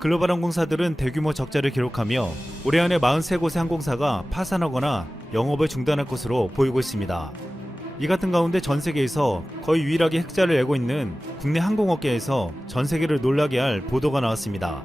글로벌 항공사들은 대규모 적자를 기록하며 올해 안에 43곳의 항공사가 파산하거나 영업을 중단할 것으로 보이고 있습니다. 이 같은 가운데 전 세계에서 거의 유일하게 흑자를 내고 있는 국내 항공업계에서 전 세계를 놀라게 할 보도가 나왔습니다.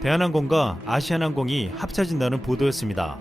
대한항공과 아시아나항공이 합쳐진다는 보도였습니다.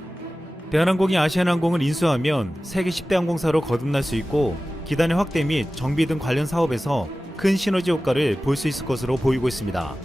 대한항공이 아시아나항공을 인수하면 세계 10대 항공사로 거듭날 수 있고 기단의 확대 및 정비 등 관련 사업에서 큰 시너지 효과를 볼 수 있을 것으로 보이고 있습니다.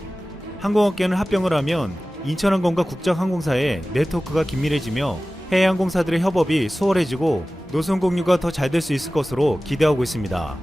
항공업계는 합병을 하면 인천항공과 국적항공사의 네트워크가 긴밀해지며 해외 항공사들의 협업이 수월해지고 노선 공유가 더 잘 될 수 있을 것으로 기대하고 있습니다.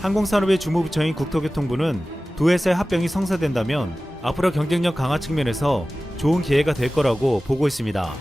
항공산업의 주무부처인 국토교통부는 두 회사의 합병이 성사된다면 앞으로 경쟁력 강화 측면에서 좋은 기회가 될 거라고 보고 있습니다.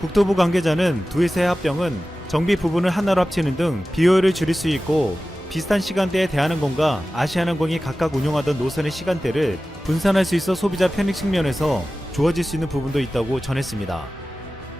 국토부 관계자는 두 회사의 합병은 정비 부분을 하나로 합치는 등 비효율을 줄일 수 있고 비슷한 시간대에 대한항공과 아시아나항공이 각각 운영하던 노선의 시간대를 분산할 수 있어 소비자 편익 측면에서 좋아질 수 있는 부분도 있다고 전했습니다.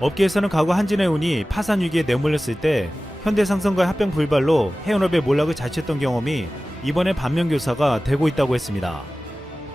업계에서는 과거 한진해운이 파산 위기에 내몰렸을 때 현대상선과의 합병 불발로 해운업의 몰락을 자초했던 경험이 이번에 반면교사가 되고 있다고 했습니다.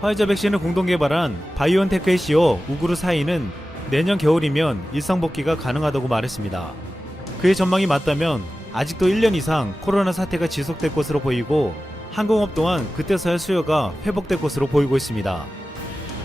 화이자 백신을 공동 개발한 바이온테크의 CEO 우구르 사이는 내년 겨울이면 일상 복귀가 가능하다고 말했습니다. 그의 전망이 맞다면 아직도 1년 이상 코로나 사태가 지속될 것으로 보이고 항공업 또한 그때서야 수요가 회복될 것으로 보이고 있습니다.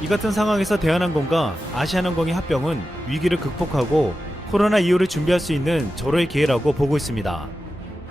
이 같은 상황에서 대한항공과 아시아나항공의 합병은 위기를 극복하고 코로나 이후를 준비할 수 있는 절호의 기회라고 보고 있습니다.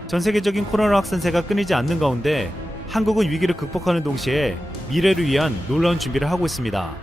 전 세계적인 코로나 확산세가 끊이지 않는 가운데 한국은 위기를 극복하는 동시에 미래를 위한 놀라운 준비를 하고 있습니다.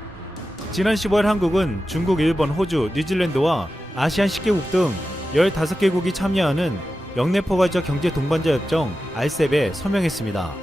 지난 15일 한국은 중국, 일본, 호주, 뉴질랜드와 아시안 10개국 등 15개국이 참여하는 영내 포괄적 경제 동반자 협정 RCEP에 서명했습니다.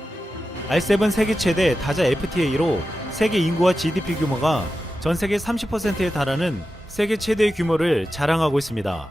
RCEP은 세계 최대 다자 FTA로 세계 인구와 GDP 규모가 전 세계 30%에 달하는 세계 최대의 규모를 자랑하고 있습니다.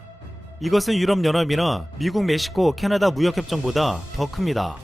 이것은 유럽연합이나 미국, 멕시코, 캐나다 무역협정보다 더 큽니다.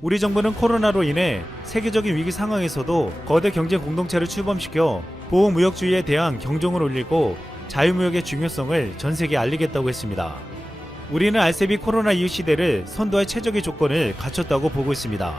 우리 정부는 코로나로 인해 세계적인 위기 상황에서도 거대 경제 공동체를 출범시켜 보호무역주의에 대한 경종을 울리고 자유무역의 중요성을 전 세계에 알리겠다고 했습니다. 우리는 알세비 코로나 이후 시대를 선도할 최적의 조건을 갖췄다고 보고 있습니다.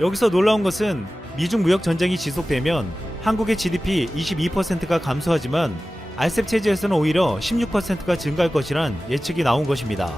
여기서 놀라운 것은 미중 무역 전쟁이 지속되면 한국의 GDP 22%가 감소하지만 알셉 체제에서는 오히려 16%가 증가할 것이란 예측이 나온 것입니다.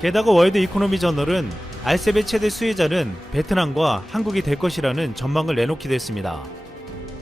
게다가 월드 이코노미 저널은 알셉의 최대 수혜자는 베트남과 한국이 될 것이라는 전망을 내놓기도 했습니다.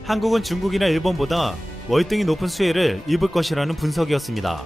한국은 중국이나 일본보다 월등히 높은 수혜를 입을 것이라는 분석이었습니다.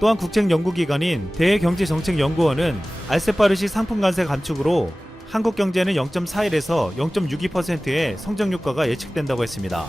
또한 국책연구기관인 대외경제정책연구원은 알세파르시 상품 관세 감축으로 한국 경제는 0.41에서 0.62%의 성장 효과가 예측된다고 했습니다.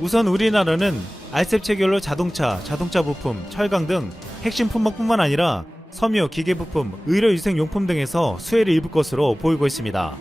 우선 우리나라는 알셉 체결로 자동차, 자동차 부품, 철강 등 핵심 품목뿐만 아니라 섬유, 기계 부품, 의료 위생 용품 등에서 수혜를 입을 것으로 보이고 있습니다.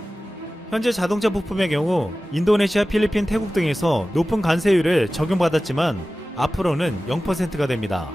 현재 자동차 부품의 경우 인도네시아, 필리핀, 태국 등에서 높은 관세율을 적용받았지만 앞으로는 0%가 됩니다.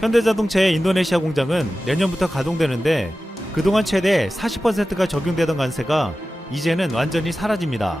현대자동차의 인도네시아 공장은 내년부터 가동되는데 그동안 최대 40%가 적용되던 관세가 이제는 완전히 사라집니다.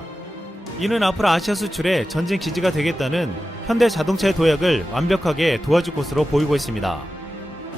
이는 앞으로 아시아 수출의 전쟁 기지가 되겠다는 현대 자동차의 도약을 완벽하게 도와줄 것으로 보이고 있습니다.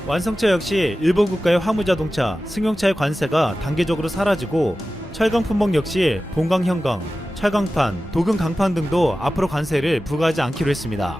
완성차 역시 일부 국가의 화물자동차, 승용차의 관세가 단계적으로 사라지고 철강 품목 역시 본강 현강, 철강판, 도금 강판 등도 앞으로 관세를 부과하지 않기로 했습니다.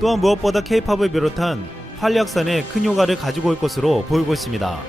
또한 무엇보다 K-팝을 비롯한 활력산에 큰 효과를 가지고 올 것으로 보이고 있습니다.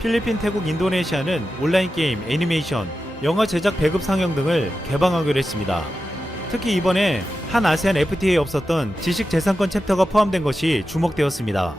필리핀, 태국, 인도네시아는 온라인 게임, 애니메이션, 영화 제작 배급 상영 등을 개방하기로 했습니다. 특히 이번에 한 아세안 FTA에 없었던 지식재산권 챕터가 포함된 것이 주목되었습니다.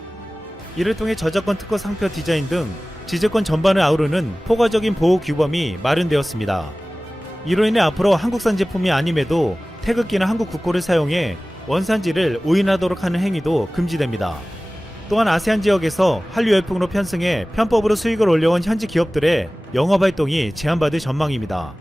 이를 통해 저작권 특허 상표 디자인 등 지재권 전반을 아우르는 포괄적인 보호 규범이 마련되었습니다. 이로 인해 앞으로 한국산 제품이 아님에도 태극기나 한국 국고를 사용해 원산지를 오인하도록 하는 행위도 금지됩니다. 또한 아세안 지역에서 한류 열풍으로 편승해 편법으로 수익을 올려온 현지 기업들의 영업 활동이 제한받을 전망입니다.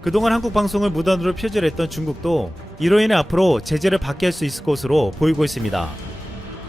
그동안 한국 방송을 무단으로 표절했던 중국도 이로 인해 앞으로 제재를 받게 할 수 있을 것으로 보이고 있습니다.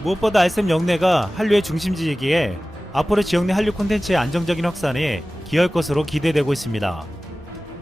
무엇보다 알셈 영내가 한류의 중심지이기에 앞으로 지역 내 한류 콘텐츠의 안정적인 확산에 기여할 것으로 기대되고 있습니다.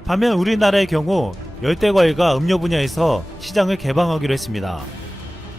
반면 우리나라의 경우 열대과일과 음료 분야에서 시장을 개방하기로 했습니다.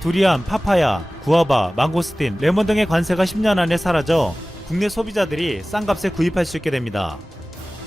두리안, 파파야, 구아바, 망고스틴, 레몬 등의 관세가 10년 안에 사라져 국내 소비자들이 싼 값에 구입할 수 있게 됩니다.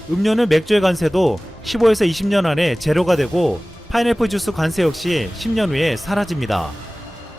음료는 맥주의 관세도 15에서 20년 안에 제로가 되고 파인애플 주스 관세 역시 10년 후에 사라집니다.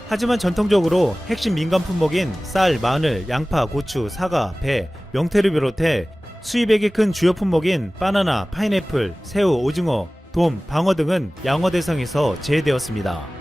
하지만 전통적으로 핵심 민간 품목인 쌀, 마늘, 양파, 고추, 사과, 배, 명태를 비롯해 수입액이 큰 주요 품목인 바나나, 파인애플, 새우, 오징어, 돔, 방어 등은 양어 대상에서 제외되었습니다.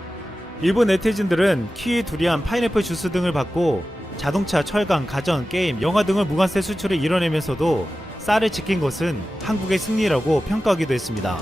일본 네티즌들은 키위, 두리안, 파인애플 주스 등을 받고 자동차, 철강, 가전, 게임, 영화 등을 무관세 수출을 이뤄내면서도 쌀을 지킨 것은 한국의 승리라고 평가하기도 했습니다.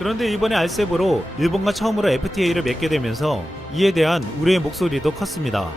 그런데 이번에 알셉으로 일본과 처음으로 FTA를 맺게 되면서 이에 대한 우려의 목소리도 컸습니다.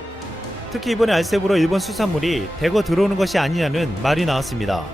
특히 이번에 알셉으로 일본 수산물이 대거 들어오는 것이 아니냐는 말이 나왔습니다.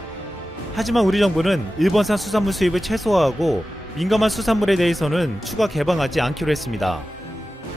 하지만 우리 정부는 일본산 수산물 수입을 최소화하고 민감한 수산물에 대해서는 추가 개방하지 않기로 했습니다.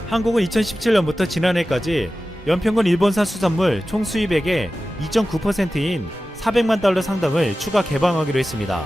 한국은 2017년부터 지난해까지 연평균 일본산 수산물 총 수입액의 2.9%인 400만 달러 상당을 추가 개방하기로 했습니다.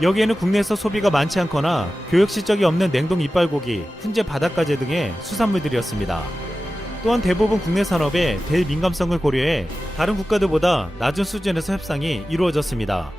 여기에는 국내에서 소비가 많지 않거나 교역 실적이 없는 냉동 이빨고기, 훈제 바닷가재 등의 수산물들이었습니다. 또한 대부분 국내 산업의 대민감성을 고려해 다른 국가들보다 낮은 수준에서 협상이 이루어졌습니다.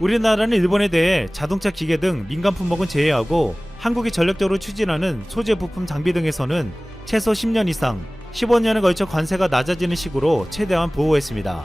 우리나라는 일본에 대해 자동차 기계 등 민감 품목은 제외하고 한국이 전력적으로 추진하는 소재 부품 장비 등에서는 최소 10년 이상 15년에 걸쳐 관세가 낮아지는 식으로 최대한 보호했습니다.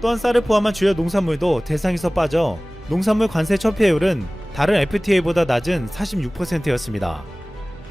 또한 쌀을 포함한 주요 농산물도 대상에서 빠져 농산물 관세 처피율은 다른 FTA보다 낮은 46%였습니다.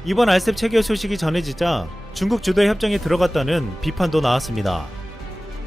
이번 알셉 체결 소식이 전해지자 중국 주도의 협정에 들어갔다는 비판도 나왔습니다.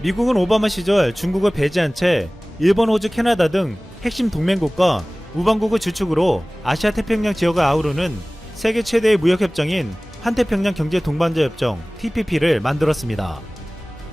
미국은 오바마 시절 중국을 배제한 채 일본, 호주, 캐나다 등 핵심 동맹국과 우방국을 주축으로 아시아 태평양 지역을 아우르는 세계 최대의 무역협정인 한태평양 경제 동반자 협정 TPP를 만들었습니다.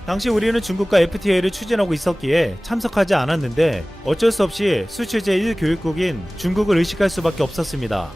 당시 우리는 중국과 FTA를 추진하고 있었기에 참석하지 않았는데 어쩔 수 없이 수출 제1교육국인 중국을 의식할 수밖에 없었습니다.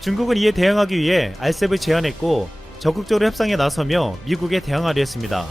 중국은 이에 대응하기 위해 알셉을 제안했고 적극적으로 협상에 나서며 미국에 대항하려 했습니다.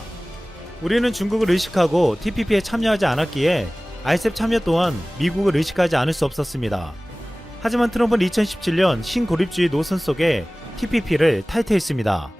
우리는 중국을 의식하고 TPP에 참여하지 않았기에 알셉 참여 또한 미국을 의식하지 않을 수 없었습니다. 하지만 트럼프는 2017년 신고립주의 노선 속에 TPP를 탈퇴했습니다.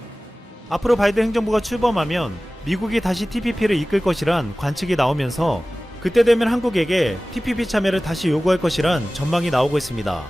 앞으로 바이든 행정부가 출범하면 미국이 다시 TPP를 이끌 것이란 관측이 나오면서 그때 되면 한국에게 TPP 참여를 다시 요구할 것이란 전망이 나오고 있습니다.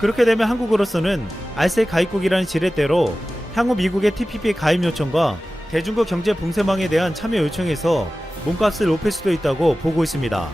그렇게 되면 한국으로서는 알세 가입국이라는 지렛대로 향후 미국의 TPP 가입 요청과 대중국 경제 봉쇄망에 대한 참여 요청에서 몸값을 높일 수도 있다고 보고 있습니다.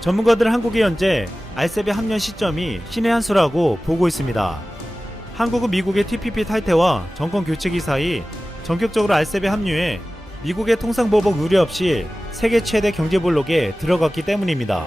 전문가들은 한국이 현재 알셉의 합류 시점이 신의 한 수라고 보고 있습니다. 한국은 미국의 TPP 탈퇴와 정권 교체기 사이 전격적으로 알셉에 합류해 미국의 통상보복 우려 없이 세계 최대 경제블록에 들어갔기 때문입니다.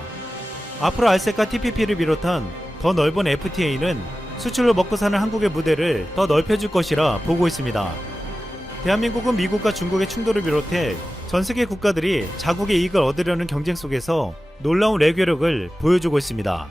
앞으로 알셉과 TPP를 비롯한 더 넓은 FTA는 수출로 먹고 사는 한국의 무대를 더 넓혀줄 것이라 보고 있습니다. 대한민국은 미국과 중국의 충돌을 비롯해 전 세계 국가들이 자국의 이익을 얻으려는 경쟁 속에서 놀라운 레교력을 보여주고 있습니다.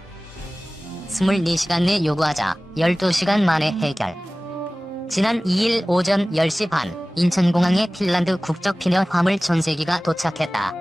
24시간 내 요구하자 12시간 만에 해결. 지난 2일 오전 10시 반 인천공항에 핀란드 국적 피녀 화물 전세기가 도착했다.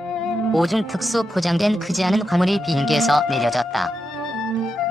오중 특수 포장된 크지 않은 화물이 비행기에서 내려졌다.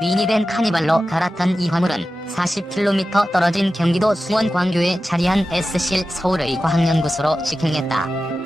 미니밴 카니발로 갈아탄 이 화물은 40km 떨어진 경기도 수원 광교에 자리한 S실 서울의 과학연구소로 직행했다.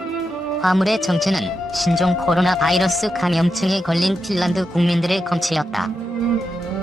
화물의 정체는 신종 코로나 바이러스 감염증에 걸린 핀란드 국민들의 검체였다.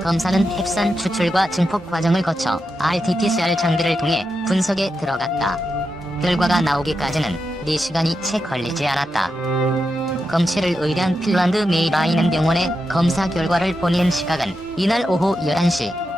검사는 햅산 추출과 증폭 과정을 거쳐 RT-PCR 장비를 통해 분석에 들어갔다. 결과가 나오기까지는 4시간이 채 걸리지 않았다. 검체를 의뢰한 핀란드 메이라이넨 병원에 검사 결과를 보낸 시각은 이날 오후 11시.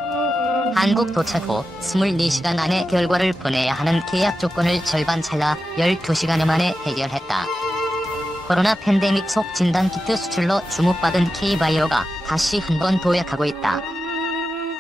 한국 도착 후 24시간 안에 결과를 보내야 하는 계약 조건을 절반 잘라 12시간 만에 해결했다. 코로나 팬데믹 속 진단키트 수출로 주목받은 K바이오가 다시 한 번 도약하고 있다.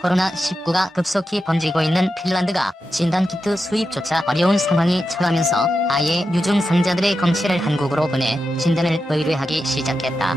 코로나19가 급속히 번지고 있는 핀란드가 진단키트 수입조차 어려운 상황이 처하면서 아예 유증상자들의 검체를 한국으로 보내 진단을 의뢰하기 시작했다.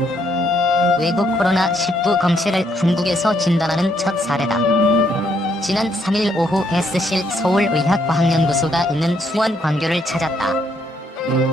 외국 코로나19 검체를 한국에서 진단하는 첫 사례다. 지난 3일 오후 S실 서울의학과학연구소가 있는 수원 광교를 찾았다.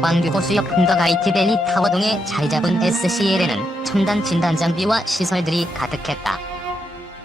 광교 호수역 흥덕 IT밸리 타워동에 자리 잡은 SCL에는 첨단 진단 장비와 시설들이 가득했다.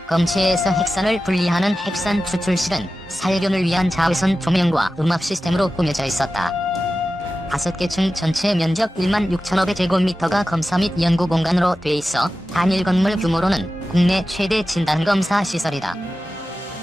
검체에서 핵산을 분리하는 핵산 추출실은 살균을 위한 자외선 조명과 음압 시스템으로 꾸며져 있었다. 다섯 개층 전체 면적 1만 6,500제곱미터가 검사 및 연구 공간으로 돼 있어 단일 건물 규모로는 국내 최대 진단 검사 시설이다.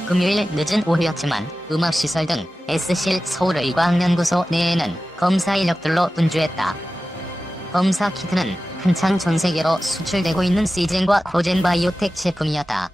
금요일 늦은 오후였지만 음압시설 등 S실 서울의과학연구소 내에는 검사 인력들로 분주했다. 검사 키트는 한창 전 세계로 수출되고 있는 시젠과 코젠 바이오텍 제품이었다.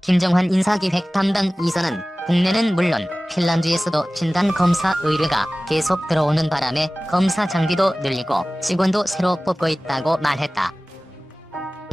김정환 인사기획 담당 이사는 국내는 물론 핀란드에서도 진단 검사 의뢰가 계속 들어오는 바람에 검사 장비도 늘리고 직원도 새로 뽑고 있다고 말했다.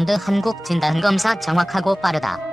드 한국 진단 검사 정확하고 빠르다.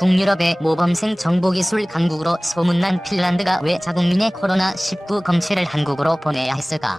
북유럽의 모범생 정보기술 강국으로 소문난 핀란드가 왜 자국민의 코로나19 검체를 한국으로 보내야 했을까?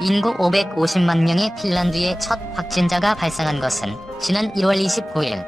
인구 550만 명의 핀란드의 첫 확진자가 발생한 것은 지난 1월 29일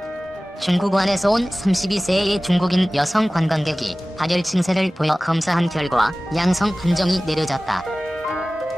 중국완에서 온 32세의 중국인 여성 관광객이 발열 증세를 보여 검사한 결과 양성 판정이 내려졌다.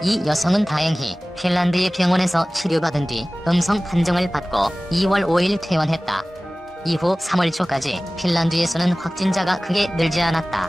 이 여성은 다행히 핀란드의 병원에서 치료받은 뒤 음성 판정을 받고 2월 5일 퇴원했다. 이후 3월 초까지 핀란드에서는 확진자가 크게 늘지 않았다.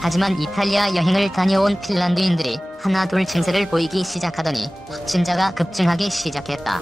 하지만 이탈리아 여행을 다녀온 핀란드인들이 하나 둘 증세를 보이기 시작하더니 확진자가 급증하기 시작했다.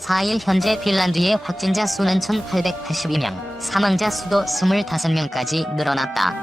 4일 현재 핀란드의 확진자 수는 1882명, 사망자 수도 25명까지 늘어났다.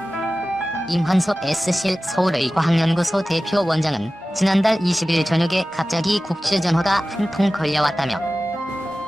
임환섭 S실 서울의과학연구소 대표 원장은 지난달 20일 저녁에 갑자기 국제전화가 한 통 걸려왔다며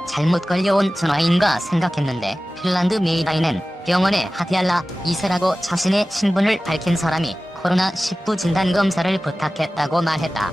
잘못 걸려온 전화인가 생각했는데 핀란드 메이다이는 병원의 하티알라 이세라고 자신의 신분을 밝힌 사람이 코로나19 진단검사를 부탁했다고 말했다.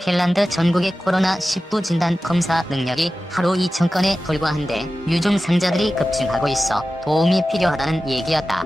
핀란드 전국의 코로나19 진단 검사 능력이 하루 2,000건에 불과한데 유증상자들이 급증하고 있어 도움이 필요하다는 얘기였다.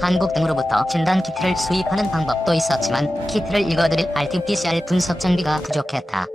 한국 등으로부터 진단 키트를 수입하는 방법도 있었지만 키트를 읽어드릴 RT-PCR 분석 장비가 부족했다.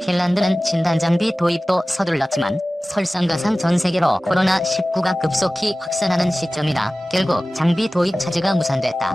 핀란드는 진단 장비 도입도 서둘렀지만 설상가상 전 세계로 코로나19가 급속히 확산하는 시점이라 결국 장비 도입 차질가 무산됐다.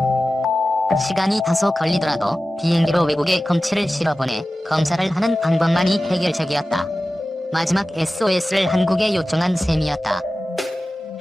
시간이 다소 걸리더라도 비행기로 외국에 검체를 실어보내 검사를 하는 방법만이 해결책이었다. 마지막 SOS를 한국에 요청한 셈이었다.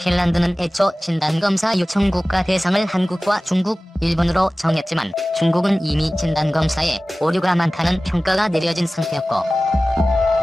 핀란드는 애초 진단검사 요청 국가 대상을 한국과 중국, 일본으로 정했지만 중국은 이미 진단검사에 오류가 많다는 평가가 내려진 상태였고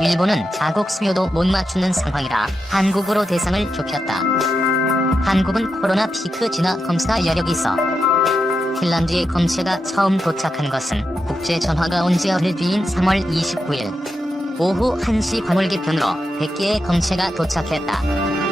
일본은 자국 수요도 못 맞추는 상황이라 한국으로 대상을 좁혔다. 한국은 코로나 피크 진화 검사 여력이 있어 핀란드의 검체가 처음 도착한 것은 국제 전화가 온 지 열흘 뒤인 3월 29일 오후 1시 관월기편으로 100개의 검체가 도착했다.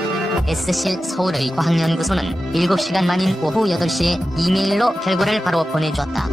S실 서울의과학연구소는 7시간 만인 오후 8시에 이메일로 결과를 바로 보내줬다.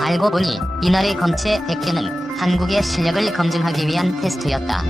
알고 보니 이날의 검체 100개는 한국의 실력을 검증하기 위한 테스트였다.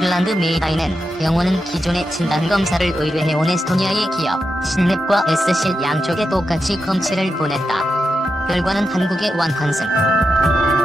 핀란드 메이다이는 병원은 기존의 진단검사를 의뢰해온 에스토니아의 기업 신랩과 S실 양쪽에 똑같이 검체를 보냈다. 결과는 한국의 완판승.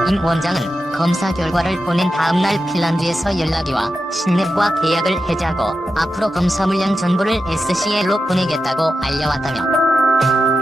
임 원장은 검사 결과를 보낸 다음날 핀란드에서 연락이 와 신랩과 계약을 해지하고 앞으로 검사 물량 전부를 SCL로 보내겠다고 알려왔다며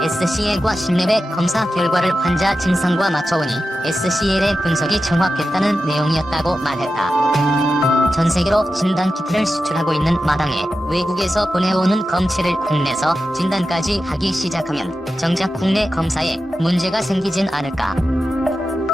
SCL과 신랩의 검사 결과를 환자 증상과 맞춰보니 SCL의 분석이 정확했다는 내용이었다고 말했다. 전 세계로 진단 키트를 수출하고 있는 마당에 외국에서 보내오는 검체를 국내에서 진단까지 하기 시작하면 정작 국내 검사에 문제가 생기진 않을까.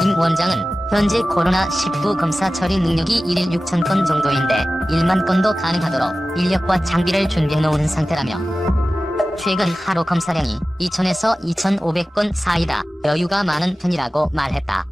임 원장은 현재 코로나19 검사 처리 능력이 1일 6천 건 정도인데 1만 건도 가능하도록 인력과 장비를 준비해 놓은 상태라며 최근 하루 검사량이 2천에서 2,500건 사이다 여유가 많은 편이라고 말했다.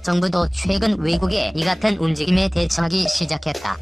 정부도 최근 외국의 이 같은 움직임에 대처하기 시작했다.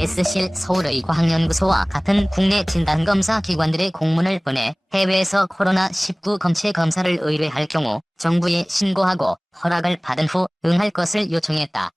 S실 서울의 과학연구소와 같은 국내 진단검사 기관들의 공문을 보내 해외에서 코로나19 검체 검사를 의뢰할 경우 정부에 신고하고 허락을 받은 후 응할 것을 요청했다.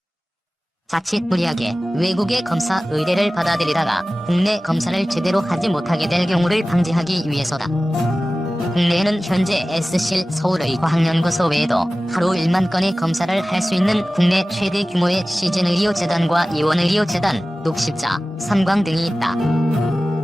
자칫 무리하게 외국의 검사 의뢰를 받아들이다가 국내 검사를 제대로 하지 못하게 될 경우를 방지하기 위해서다. 국내에는 현재 S실 서울의 과학연구소 외에도 하루 1만 건의 검사를 할 수 있는 국내 최대 규모의 시즌의료재단과 이원의료재단, 녹십자, 삼광 등이 있다.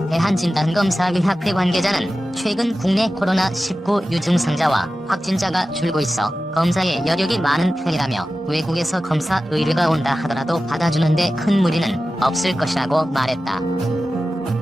대한진단검사의학회 관계자는 최근 국내 코로나19 유증상자와 확진자가 줄고 있어 검사에 여력이 많은 편이라며 외국에서 검사 의뢰가 온다 하더라도 받아주는데 큰 무리는 없을 것이라고 말했다.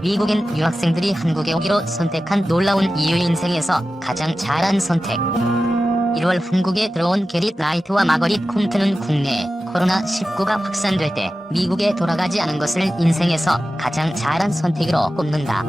미국인 유학생들이 한국에 오기로 선택한 놀라운 이유 인생에서 가장 잘한 선택. 1월 한국에 들어온 게릿 라이트와 마거릿 콤트는 국내에 코로나19가 확산될 때 미국에 돌아가지 않은 것을 인생에서 가장 잘한 선택으로 꼽는다.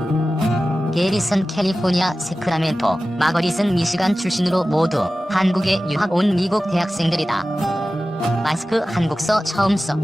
게리슨 캘리포니아 세크라멘토, 마거릿은 미시간 출신으로 모두 한국에 유학 온 미국 대학생들이다. 마스크 한국서 처음 써.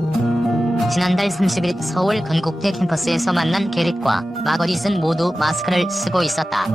지난달 30일 서울 건국대 캠퍼스에서 만난 게릿과 마거릿은 모두 마스크를 쓰고 있었다.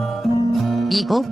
미국,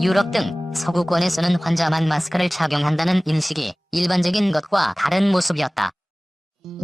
유럽 등 서구권에서는 환자만 마스크를 착용한다는 인식이 일반적인 것과 다른 모습이었다.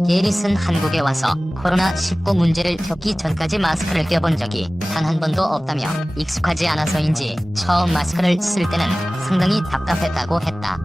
게릿은 한국에 와서 코로나19 문제를 겪기 전까지 마스크를 껴본 적이 단 한 번도 없다며 익숙하지 않아서인지 처음 마스크를 쓸 때는 상당히 답답했다고 했다.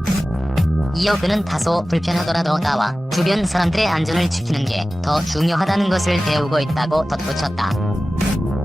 이어 그는 다소 불편하더라도 나와 주변 사람들의 안전을 지키는 게 더 중요하다는 것을 배우고 있다고 덧붙였다.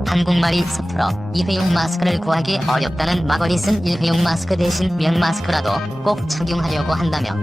한국말이 서툴어 일회용 마스크를 구하기 어렵다는 마거릿은 일회용 마스크 대신 면 마스크라도 꼭 착용하려고 한다며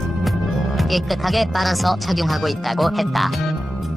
깨끗하게 빨아서 착용하고 있다고 했다.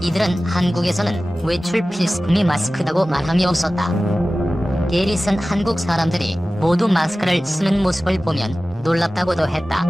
이들은 한국에서는 외출 필수품이 마스크다고 말함이 없었다. 게릿은 한국 사람들이 모두 마스크를 쓰는 모습을 보면 놀랍다고도 했다.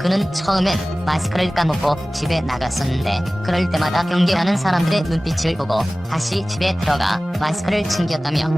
그는 처음엔 마스크를 까먹고 집에 나갔었는데 그럴 때마다 경계하는 사람들의 눈빛을 보고 다시 집에 들어가 마스크를 챙겼다며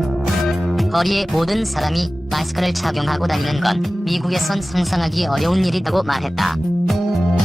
거리의 모든 사람이 마스크를 착용하고 다니는 건 미국에선 상상하기 어려운 일이라고 말했다.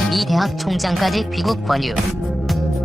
미 대학 총장까지 귀국 권유.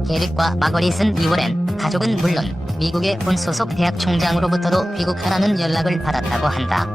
게릭과 마거릿은 2월엔 가족은 물론 미국의 본 소속 대학 총장으로부터도 귀국하라는 연락을 받았다고 한다.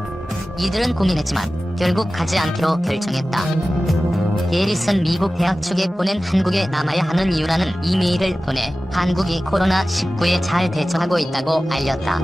이들은 고민했지만 결국 가지 않기로 결정했다. 게릿은 미국 대학 측에 보낸 한국에 남아야 하는 이유라는 이메일을 보내 한국이 코로나19에 잘 대처하고 있다고 알렸다.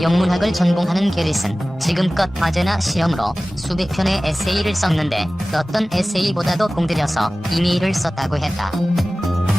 영문학을 전공하는 게릿은 지금껏 과제나 시험으로 수백 편의 에세이를 썼는데 어떤 에세이보다도 공들여서 이메일을 썼다고 했다.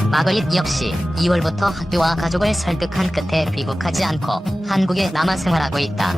마거릿 역시 2월부터 학교와 가족을 설득한 끝에 귀국하지 않고 한국에 남아 생활하고 있다.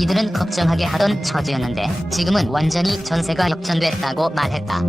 이들은 걱정하게 하던 처지였는데 지금은 완전히 전세가 역전됐다고 말했다.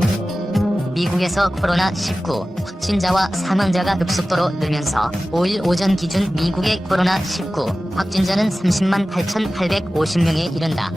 미국에서 코로나19 확진자와 사망자가 급속도로 늘면서 5일 오전 기준 미국의 코로나19 확진자는 30만 8,850명에 이른다.